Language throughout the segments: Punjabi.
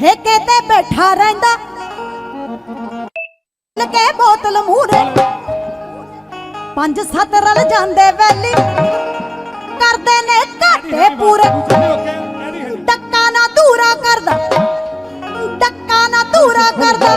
ਠੇਕੇ ਤੇ ਬੈਠਾ ਰਹਿੰਦਾ। ਲਕੇ ਬੋਤਲ ਮੂਰੇ ਪੰਜ ਸੱਤ ਰਲ ਜਾਂਦੇ ਵੈਲੀ। ਕਰਦੇ ਨੇ ਘਾਟੇ ਪੂਰੇ। ਟੱਕਾ ਨਾ ਧੂਰਾ ਕਰਦਾ। ਟੱਕਾ ਨਾ ਧੂਰਾ ਕਰਦਾ।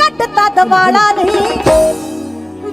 ਕੱਟਦਾ ਦਵਾਲਾ ਨਹੀਂ।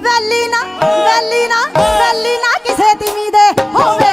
ਵੈਲੀ ਨਾ ਵੈਲੀ ਨਾ ਵੈਲੀ ਨਾ ਕਿਸੇ ਦੀ ਵੀ ਦੇ ਹੋਵੇ।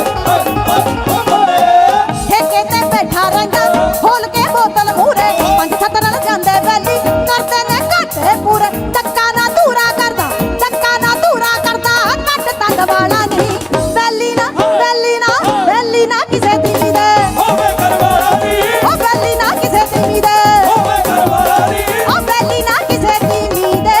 ਪਰਵਾਣਾ ਨਹੀਂ। ਵੈਲੀ ਨਾ ਵੈਲੀ ਨਾ ਵੈਲੀ ਨਾ ਕਿਸੇ ਦੀ ਵੀ ਦੇ। ਹੋਵੇ ਪਰਵਾਣਾ ਨਹੀਂ ਉਹ ਵੈਲੀ ਨਾ ਕਿਸੇ ਦੀ ਵੀ ਦੇ। ਹੋਵੇ ਪਰਵਾਣਾ ਨਹੀਂ ਉਹ ਵੈਲੀ ਨਾ ਕਿਸੇ ਦੀ ਵੀ ਦੇ।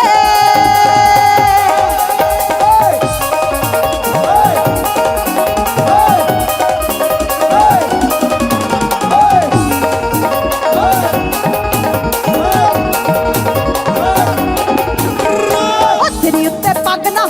ਉਹ ਤੇਰੀ ਉੱਤੇ ਪੱਗ ਨਾ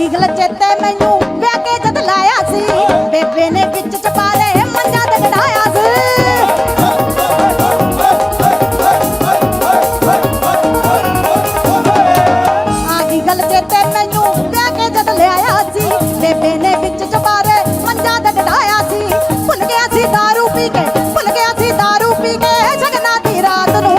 ਕੀ ਗੱਲ ਚੇਤੇ ਮੈਨੂੰ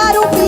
para o